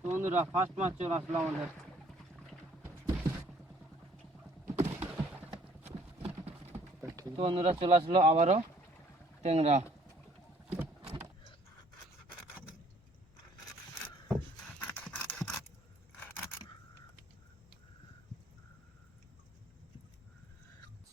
তো বন্ধুরা ফার্স্ট মাছ চলে আসলো আমাদের তো বন্ধুরা চলে আসলো আবারও ট্যাংরা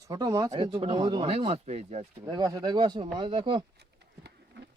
ছোট মাছ আরে কিন্তু ছোট বহুত মাছ, মাছ অনেক মাছ পেয়েছি আজকে। দেখো আসো দেখো আসো মাছ দেখো।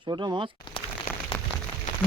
ছোট মাছ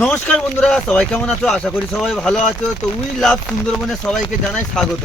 নমস্কার বন্ধুরা সবাই কেমন আছো? আশা করি সবাই ভালো আছো। তো উই লাভ সুন্দরবনে সবাইকে জানাই স্বাগত।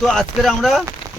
তো আজকের আমরা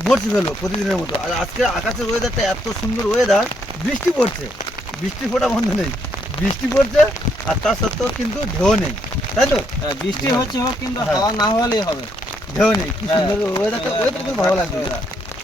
বড়ছি ফেলব প্রতিদিনের মতো। আর আজকের আকাশের ওয়েদারটা এত সুন্দর ওয়েদার বৃষ্টি পড়ছে। বৃষ্টি ফোটা বন্ধ নেই। বৃষ্টি পড়ছে আর তার সত্ত্বেও কিন্তু ঢেউ নেই। তাই তো? হ্যাঁ, বৃষ্টি হ্যাঁ। হচ্ছে হোক কিন্তু হ্যাঁ। হাওয়া না হলেই হবে। ঢেউ নেই। কি। সুন্দর ওয়েদারটা ওয়েদার কিন্তু ভালো হ্যাঁ।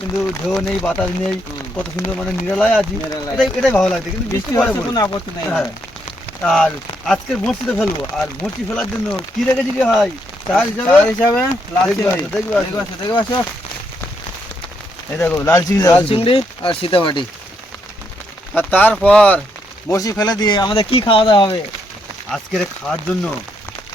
কিন্তু ঢেউ নেই বাতাস নেই কত সুন্দর মানে নিরালায় আছি। এটাই এটাই ভালো লাগছে। কিন্তু বৃষ্টি পড়ে কোনো আপত্তি নেই। হ্যাঁ। আর আজকের বড়শিতে ফেলব। আর বড়শি ফেলার জন্য কি রেখে ভাই চার হিসাবে এই দেখো লাল চিংড়ি লাল চিংড়ি আর সীতাবাটি। আর তারপর বসি ফেলে দিয়ে আমাদের কি খাওয়া দাওয়া হবে? আজকের খাওয়ার জন্য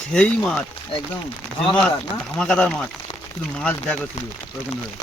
সেই মাছ। একদম ধামাকাদার মাছ। শুধু মাছ দেখো শুধু ওরকম ধরে।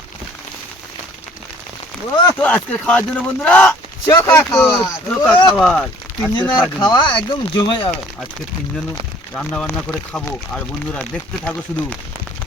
তো আজকের খাওয়ার জন্য বন্ধুরা চোখা খাবার তিনজনের আজকের খাওয়ার জন্য। খাওয়া একদম জমে যাবে। আজকে তিনজন রান্না বান্না করে খাব। আর বন্ধুরা দেখতে থাকো শুধু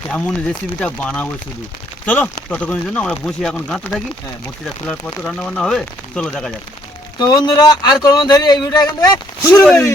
কেমন রেসিপিটা বানাবো শুধু। চলো ততক্ষণের জন্য আমরা বসি এখন গাঁতে থাকি। হ্যাঁ। বসিটা খোলার পর তো রান্না বান্না হবে। চলো দেখা যাক। তো বন্ধুরা আর কোনো ধরে এই ভিডিও এখান থেকে শুরু করি?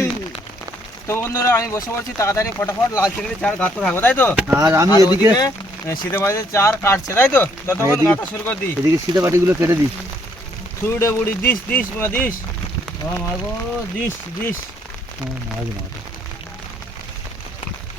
তো বন্ধুরা আমি বসে পড়ছি তাড়াতাড়ি ফটাফট লাল চিংড়ি চার থাকব তাই তো? আর আমি এদিকে চার কাটছে তাই তো? ততক্ষণ গাঁথা শুরু করে দিই। এদিকে বাটিগুলো কেটে দিই। ছুড়ে বুড়ি দিস দিস মা দিস। দিস দিস।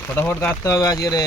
ফটাফট কাটতে হবে আজকে রে।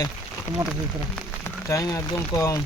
টাইম একদম কম।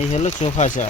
এই হলো চোখা চা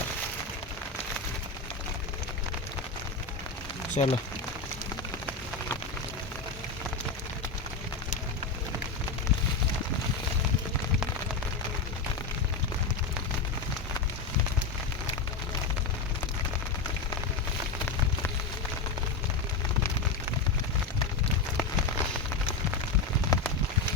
চলো।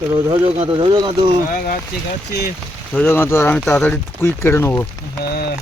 চলো ধৈর্য কাঁদো ধৈর্য কাঁদো হ্যাঁ খাচ্ছি খাচ্ছি ধৈর্য কাঁদো আর আমি তাড়াতাড়ি কুইক কেটে নেব। হ্যাঁ।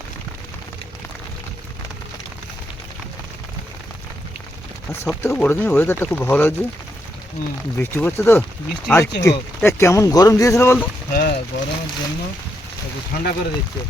আর সব থেকে বড় জিনিস ওয়েদারটা খুব ভালো লাগছে। বৃষ্টি পড়ছে তো? আজকে কেমন গরম দিয়েছিল বলতো? হ্যাঁ গরমের জন্য ঠান্ডা করে দিচ্ছে।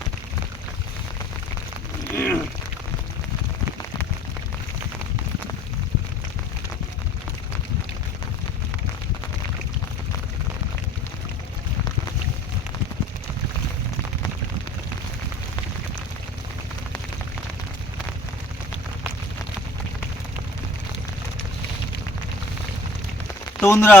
তো বন্ধুরা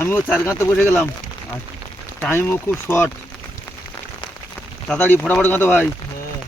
আমিও চার গাঁতে বসে গেলাম। আর টাইমও খুব শর্ট তাড়াতাড়ি ফটাফট গাঁতো ভাই। হ্যাঁ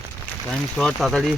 টাইম শর্ট তাড়াতাড়ি।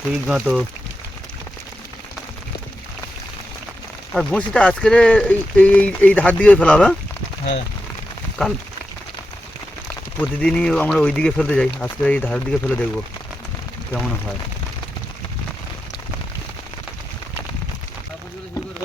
কুইক গাঁতো। আর বঁশিটা আজকের এই এই এই ধার দিকে ফেলা হবে হ্যাঁ? হ্যাঁ। কাল প্রতিদিনই আমরা ওই দিকে ফেলতে যাই। আজকে এই ধার দিকে ফেলে দেখব কেমন হয়।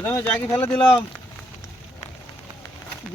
প্রথমে জাগি ফেলে দিলাম।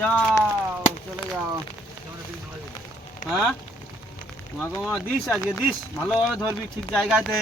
যাও, চলে যাও। হ্যাঁ? তোমাকে মা, দিস আজকে দিস। ভালোভাবে ধরবি ঠিক জায়গাতে।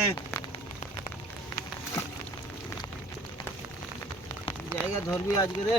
জায়গা ধরবি আজকে রে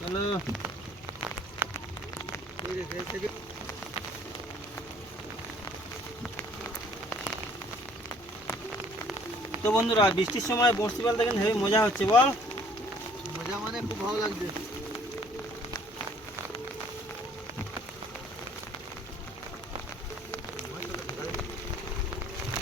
চলো তো বন্ধুরা বৃষ্টির সময় বর্ষি পাল দেখেন হেবি মজা হচ্ছে বল। মজা মানে খুব ভালো লাগছে।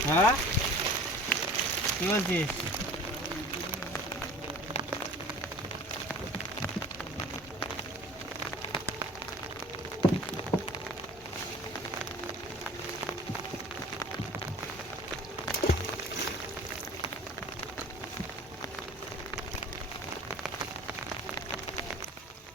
হ্যাঁ? কি বলছিস?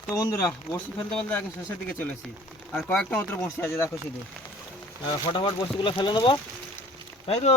তো বন্ধুরা বড়শি ফেলতে ফেলতে এখন শেষের দিকে চলেছি আর কয়েকটা মাত্র বড়শি আছে, দেখো শুধু। ফটাফট বড়শিগুলো ফেলে নেব তাই তো?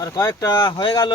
আর কয়েকটা হয়ে গেল।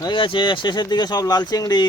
হয়ে গেছে, শেষের দিকে সব লাল চিংড়ি।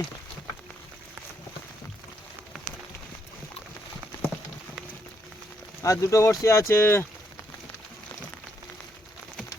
আর দুটো বড়শি আছে।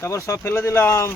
তারপর সব ফেলে দিলাম।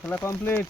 খেলা কমপ্লিট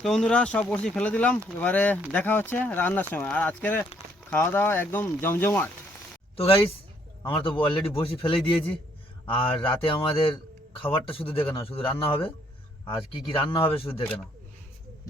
তো বন্ধুরা, সব বড়শি ফেলে দিলাম। এবারে দেখা হচ্ছে রান্নার সময়। আর আজকের খাওয়া দাওয়া একদম জমজমাট। তো গাইস আমরা তো অলরেডি বসি ফেলেই দিয়েছি। আর রাতে আমাদের খাবারটা শুধু দেখে নাও, শুধু রান্না হবে। আর কি কি রান্না হবে শুধু দেখে নাও।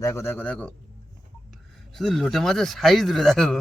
দেখো দেখো দেখো। শুধু লোটে মাছের সাইজ দুটো দেখো।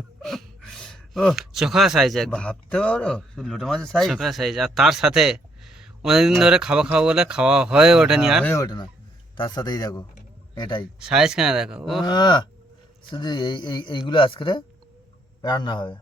ও চোখা সাইজ ভাবতে পারো? শুধু লোটে মাছের সাইজ চোখা সাইজ আর তার সাথে অনেকদিন ধরে খাওয়া খাওয়া বলে খাওয়া হয়ে ওঠেনি আর। হয়ে ওঠে না। তার সাথেই দেখো এটাই। সাইজ কেন দেখো? ও শুধু এই এই এইগুলো আজকে রান্না হবে।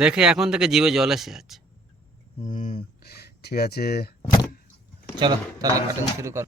দেখে এখন থেকে জিভে জল এসে যাচ্ছে। হুম ঠিক আছে। চলো তাহলে কাটিং শুরু কর।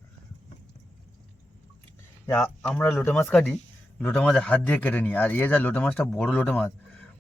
আমরা লোটে মাছ কাটি। লোটে মাছ হাত দিয়ে কেটে নিই আর এ যা লোটে মাছটা বড় লোটে মাছ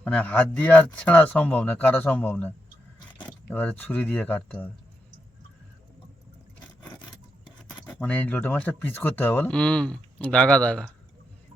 মানে হাত দিয়ে আর ছাড়া সম্ভব না কাটা সম্ভব না। এবারে ছুরি দিয়ে কাটতে হবে। মানে এই লোটে মাছটা পিচ করতে হবে বলো। হুম দাগা দাগা।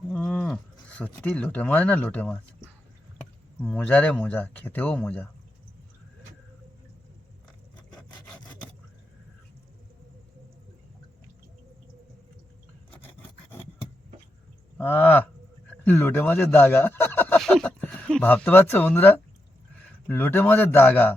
হুম, সত্যি লোটে মাছ না লোটে মাছ। মজা রে মজা খেতেও মজা। আহ লোটে মাছের দাগা। ভাবতে পারছ বন্ধুরা? লোটে মাছের দাগা।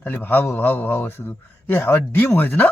তাহলে ভাবো ভাবো ভাবো শুধু। এ আবার ডিম হয়েছে না?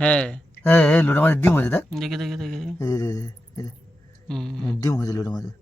হ্যাঁ। হ্যাঁ হ্যাঁ লোটে মাছের ডিম হয়েছে দেখ দেখে দেখে দেখে। ডিম হয়েছে লোটে মাছের।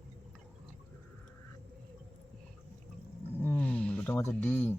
হুম লোটে মাছের ডিম।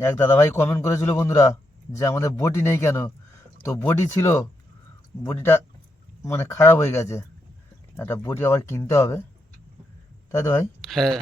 এক দাদাভাই কমেন্ট করেছিল বন্ধুরা যে আমাদের বটি নেই কেন? তো বটি ছিল বটিটা মানে খারাপ হয়ে গেছে। একটা বটি আবার কিনতে হবে। তাই তো ভাই? হ্যাঁ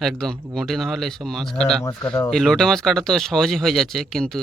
একদম। বটি না হলে এসব মাছ হ্যাঁ, কাটা মাছ কাটা এই লোটে মাছ কাটা তো সহজই হয়ে যাচ্ছে কিন্তু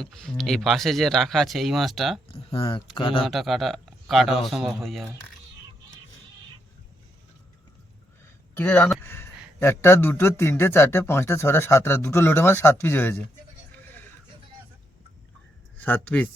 এই পাশে যে রাখা আছে এই মাছটা হ্যাঁ কাটা কাটা কাটা অসম্ভব অসম্ভব। হয়ে যাবে। কিরে রান্না একটা দুটো তিনটে চারটে পাঁচটা ছটা সাতটা দুটো লোটে মাছ সাত পিস হয়েছে। সাত পিস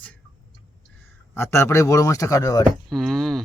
আর তারপরে বড় মাছটা কাটবে বাড়ি। হুম।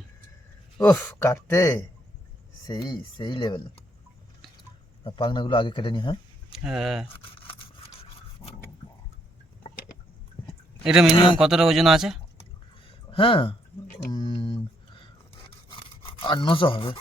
ওফ কাটতে। সেই সেই লেভেল পাখনাগুলো আগে কেটে নি হ্যাঁ? হ্যাঁ। এটা মিনিমাম কতটা ওজন আছে? হ্যাঁ আট নশো হবে।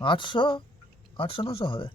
আটশো আটশো নশো হবে।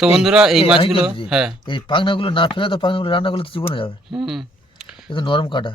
তো বন্ধুরা এই মাছগুলো হ্যাঁ। এই পাখনাগুলো না ফেলে তো পাখনাগুলো রান্নাগুলো তো জীবনে যাবে। হুম। এটা নরম কাটা।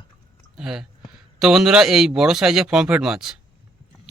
হ্যাঁ। তো বন্ধুরা এই বড় সাইজের পমফ্রেট মাছ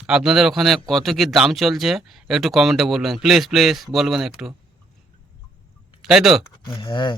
আপনাদের ওখানে কত কি দাম চলছে একটু কমেন্টে বলবেন। প্লিজ প্লিজ বলবেন একটু। তাই তো? হ্যাঁ।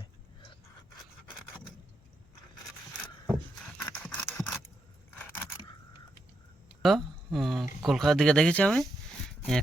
কলকাতার দিকে দেখেছি আমি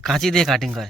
কাঁচি দিয়ে কাটিং করে।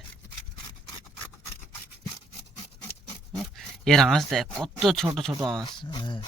এর আঁশ দেখ কত ছোট ছোট আঁশ হ্যাঁ।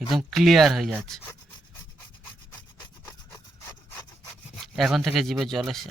একদম ক্লিয়ার হয়ে যাচ্ছে। এখন থেকে জিভে জল এসে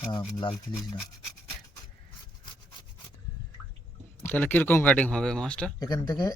থাম, লাল ফেলিস না। তাহলে কীরকম কাটিং হবে মাছটা এখান থেকে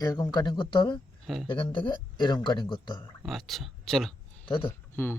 এরকম কাটিং করতে হবে। হ্যাঁ। এখান থেকে এরকম কাটিং করতে হবে। আচ্ছা চলো। তাই তো? হুম।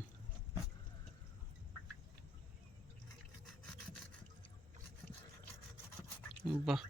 বাহ।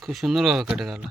খুব সুন্দরভাবে কেটে গেল।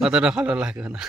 অতটা ভালো লাগবে না।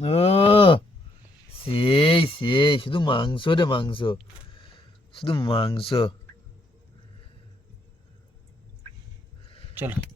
ও সেই সেই শুধু মাংস রে মাংস। শুধু মাংস। চলো।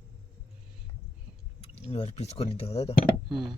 এবার পিস করে নিতে হবে তাই তো হুম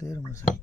দেড় মশাই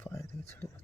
পায়ে থেকে ছেড়ে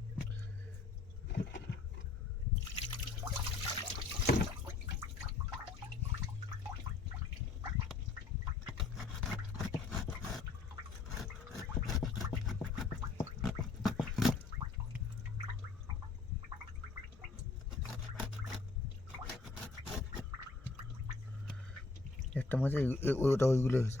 একটা মাঝে ওটা ওইগুলো হয়েছে।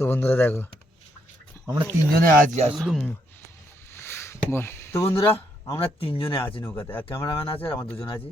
তো বন্ধুরা দেখো আমরা তিনজনে আছি আর শুধু বল। তো বন্ধুরা আমরা তিনজনে আছি নৌকাতে। এক ক্যামেরাম্যান আছে আর আমরা দুজন আছি।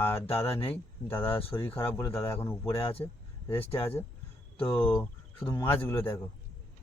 আর দাদা নেই। দাদা শরীর খারাপ বলে দাদা এখন উপরে আছে রেস্টে আছে। তো শুধু মাছগুলো দেখো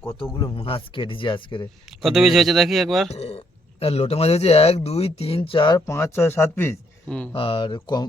কতগুলো মাছ কেটেছি আজকে রে। কত পিস হয়েছে দেখি একবার? আর লোটে মাছ হচ্ছে এক দুই তিন চার পাঁচ ছয় সাত পিস আর কম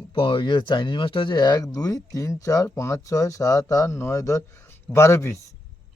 ইয়ে চাইনিজ মাছটা হচ্ছে এক দুই তিন চার পাঁচ ছয় সাত আট নয় দশ বারো পিস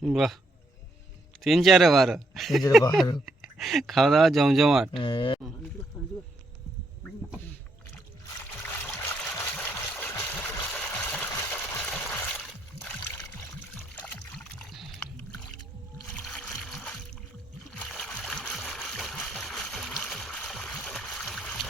বাহ তিন চারে বারো তিন চার বারো খাওয়া দাওয়া জমজমাট হ্যাঁ।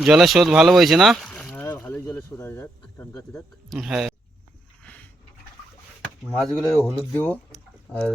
জলের স্রোত ভালো বইছে না? হ্যাঁ ভালোই জলে সোদা যাক টানকাতে যাক হ্যাঁ। মাছগুলো হলুদ দিব। আর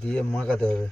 দিয়ে মাখাতে হবে।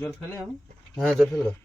জল ফেলে আমি? হ্যাঁ জল ফেলে দাও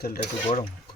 তেলটা একটু গরম হোক।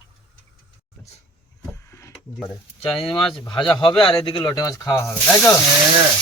দিয়ে- চাইনিজ মাছ ভাজা হবে আর এদিকে লোটে মাছ খাওয়া হবে তাই তো? হ্যাঁ।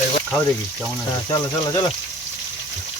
একবার খাও দেখি কেমন আছে? হ্যাঁ চলো চলো চলো।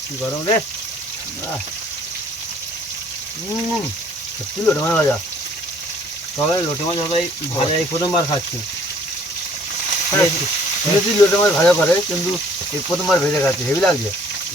কি গরম রে। আহ। উম, সত্যি লোটে মাছ ভাজা। তবে লোটে মাছ ভাজা এই- ভাজা এই প্রথমবার খাচ্ছি। শুনেছি লোটে মাছ ভাজা করে কিন্তু এই প্রথমবার ভেজে খাচ্ছি হেভি লাগছে।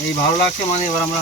এই ভালো লাগছে মানে এবার আমরা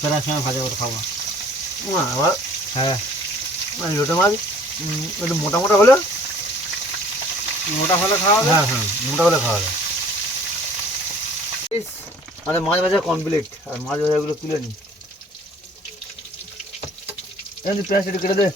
ফেরার সময় ভাজা করে খাব। উম, আবার? হ্যাঁ। মানে লোটে মাছ একটু মোটা মোটা হলে? মোটা হলে খাওয়া হবে? হ্যাঁ হ্যাঁ মোটা হলে খাওয়া যায় মানে মাছ ভাজা কমপ্লিট আর মাছ ভাজাগুলো তুলে নিই পেঁয়াজ একটু কেটে দে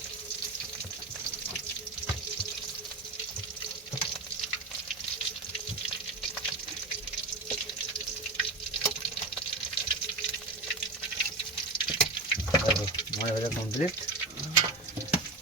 দেখো, মাছ ভাজা কমপ্লিট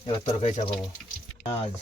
এবার তরকারি চাপাবো আজ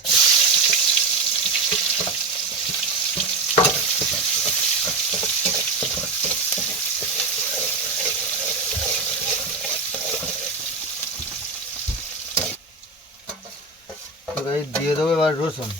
তরকারি দিয়ে দেবো এবার রসুন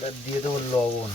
এবার দিয়ে দেবো লবণ।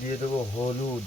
দিয়ে দেবো হলুদ।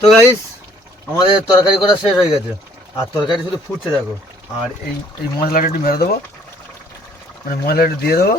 তো গাইস আমাদের তরকারি করা শেষ হয়ে গেছে। আর তরকারি শুধু ফুটছে দেখো। আর এই এই মশলাটা একটু মেরে দেবো। মানে মশলাটা দিয়ে দেবো।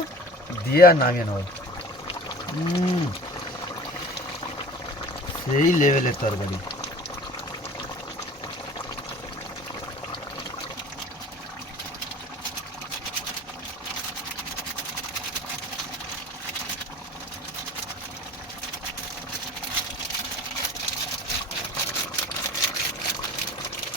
দিয়ে আর নামিয়ে নেব। সেই লেভেলের তরকারি।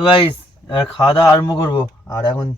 তো গাইস খাওয়া দাওয়া আরম্ভ করব। আর এখন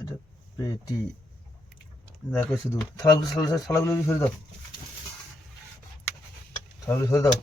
এটা পেটি দেখো শুধু। থালাগুলো থালা থালাগুলো সরে দাও। থালাগুলো সরে দাও।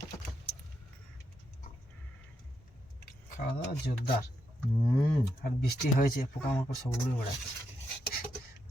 খাওয়া দাওয়া জোরদার। হুম। আর বৃষ্টি হয়েছে পোকামাকড় সব উড়ে বেড়াচ্ছে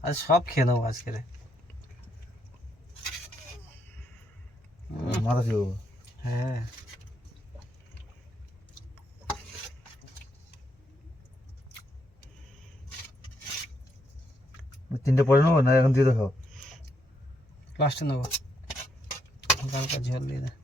আর সব খেয়ে নেব আজকে মাথা ছিল হ্যাঁ। তিনটে পরে নেব না এখন দিয়ে দেখো লাস্টে নেব। হালকা ঝোল দিয়ে দেয়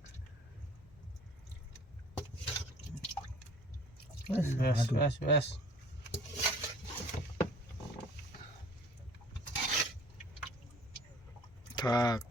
ব্যাস ব্যাস ব্যাস। থাক।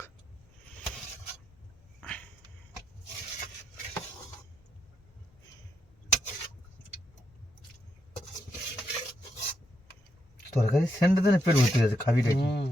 তরকারি সেন্টে দিনে পেট ভর্তি গেছে খাবি নাকি হুম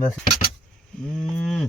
ব্যাস উম,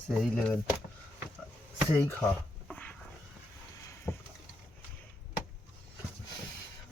সেই লেভেল সেই খা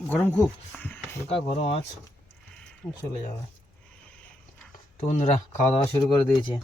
গরম খুব হালকা গরম আছে চলে যাবে তো বন্ধুরা খাওয়া দাওয়া শুরু করে দিয়েছি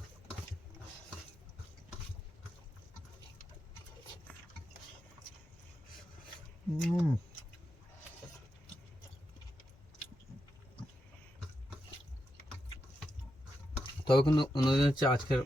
তবে কিন্তু অন্যদিন হচ্ছে আজকের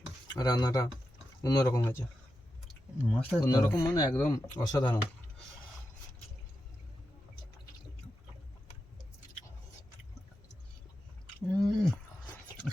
রান্নাটা অন্যরকম হয়েছে। অন্যরকম মানে একদম অসাধারণ।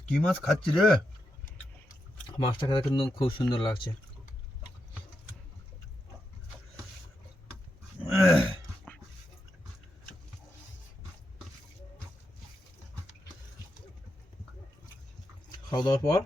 কি মাছ খাচ্ছি রে? মাছটা খেতে কিন্তু খুব সুন্দর লাগছে। খাওয়া দাওয়ার পর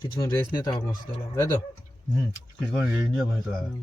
কিছুক্ষণ রেস্ট নিয়ে তারপর বসতে হবে তাই তো? হুম কিছুক্ষণ রেঞ্জ নিয়ে বসে লাগা হুম।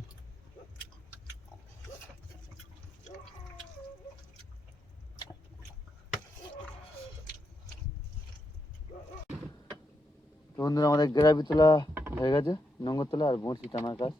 তো বন্ধুরা আমাদের গ্রাবি তোলা হয়ে গেছে নোংর তোলা আর বড়শি টানার কাজ।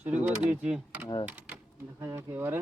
শুরু করে দিয়েছি। হ্যাঁ। দেখা যাক এবারে।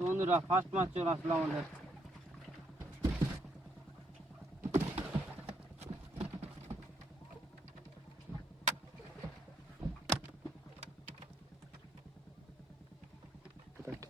বন্ধুরা ফার্স্ট মাছ চলে আসলো আমাদের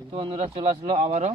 তো বন্ধুরা চলে আসলো আবারও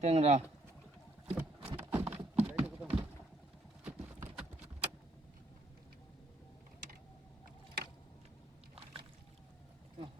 ট্যাংরা।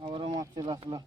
আবারও মাছ চলে আসলো।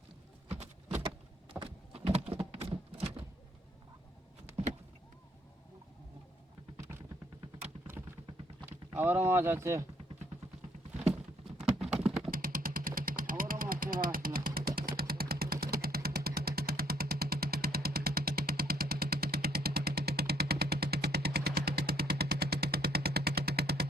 আবারও মাছ আছে।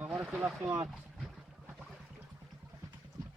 আবারও চলে আসছে মাছ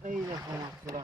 এই দেখো মাছ চলে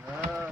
হ্যাঁ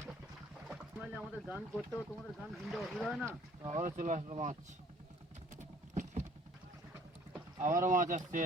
মানে আমাদের গান করতেও তোমাদের গান শুনতে অসুবিধা হয় না? আবারও চলে আসলো মাছ। আবারও মাছ আসছে।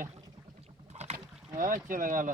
চলে গেল।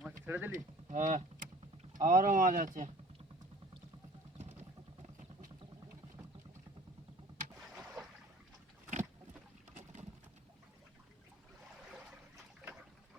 মাছ ছেড়ে দিলি? হ্যাঁ আবারও মাছ আছে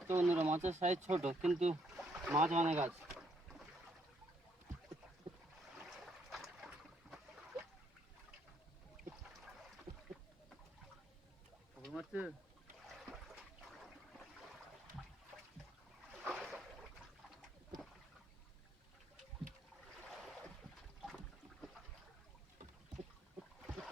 তো বন্ধুরা মাছের সাইজ ছোট কিন্তু মাছ অনেক আছে।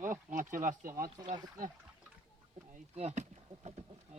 ও মাছ চলে আসছে মাছ চলে আসছে। এই তো।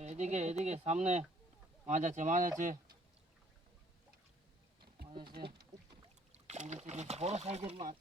এদিকে এদিকে সামনে। মাছ আছে মাছ আছে। মাছ আছে। বড় সাইজের মাছ।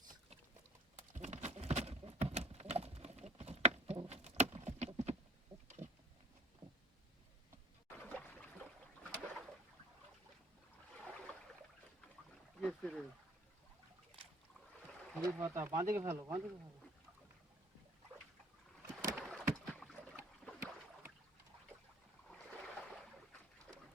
পাতা বাঁদিকে ফেলো বাঁদিকে ফেলো।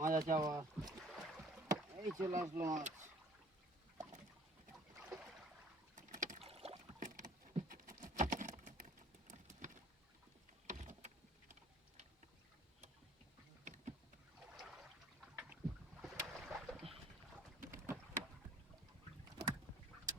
মাছ আছে আবার এই চলে আসলো মাছ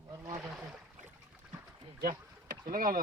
আবার মাছ আছে এই যা চলে গেল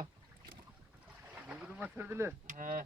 দুটো মাছ ছেড়ে দিলে হ্যাঁ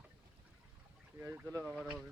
ঠিক আছে চলো আবার হবে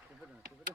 চেপে দে, চেপে দে।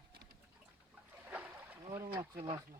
আবার মাছ চলে আসলো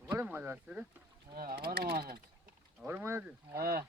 ওখানে মাছ আসছে রে। হ্যাঁ আবারও আছে। আছে? হ্যাঁ।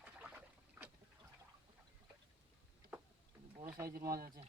বড় সাইজের মাছ আছে।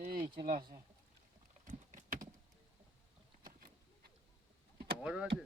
এই চলে আসে। আবারও আছে?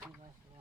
এই চলে আসলো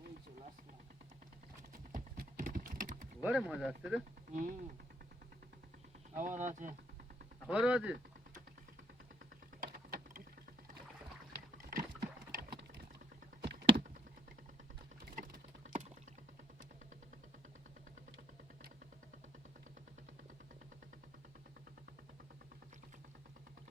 এই তো। আবার মাছ আছে এই চলে আসলো ওখানে মাছ আসছে রে হুম আবার আছে আবারও আছে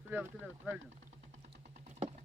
চলে যাবে চলে যাবে চলে যাবে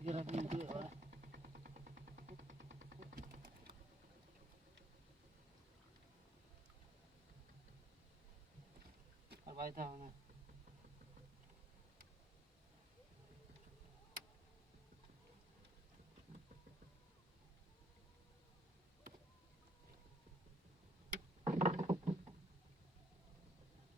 এরা কিন্তু এবার বাইতে হবে না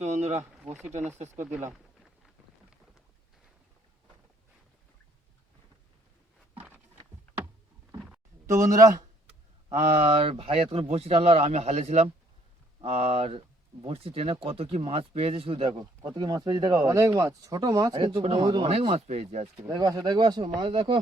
তো বন্ধুরা বসি টেনে শেষ করে দিলাম। তো বন্ধুরা আর ভাই এতক্ষণ বড়শি টানলো আর আমি হালে ছিলাম। আর বড়শি ট্রেনে কত কি মাছ পেয়েছে শুধু দেখো। কত কি মাছ পেয়েছে দেখো অনেক মাছ ছোট মাছ কিন্তু। অনেক মাছ পেয়েছি আজকে। দেখো আসো দেখো আসো মাছ দেখো।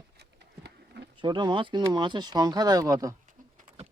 ছোট মাছ কিন্তু মাছের সংখ্যা দেখো কত।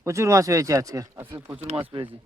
প্রচুর মাছ হয়েছে আজকে। আজকে প্রচুর মাছ পেয়েছি।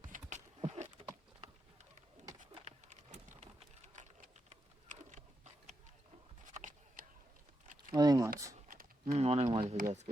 অনেক মাছ। হুম অনেক মাছ পেয়েছি আজকে।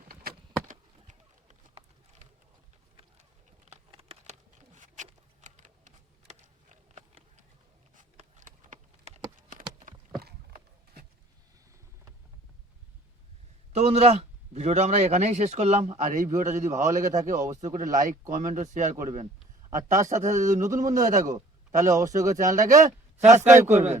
তো বন্ধুরা ভিডিওটা আমরা এখানেই শেষ করলাম। আর এই ভিডিওটা যদি ভালো লেগে থাকে অবশ্যই করে লাইক কমেন্ট ও শেয়ার করবেন। আর তার সাথে সাথে যদি নতুন বন্ধু হয়ে থাকো তাহলে অবশ্যই করে চ্যানেলটাকে সাবস্ক্রাইব করবেন।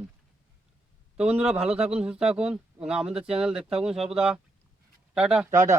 তো বন্ধুরা ভালো থাকুন সুস্থ থাকুন এবং আমাদের চ্যানেল দেখতে থাকুন সর্বদা। টাটা। টাটা।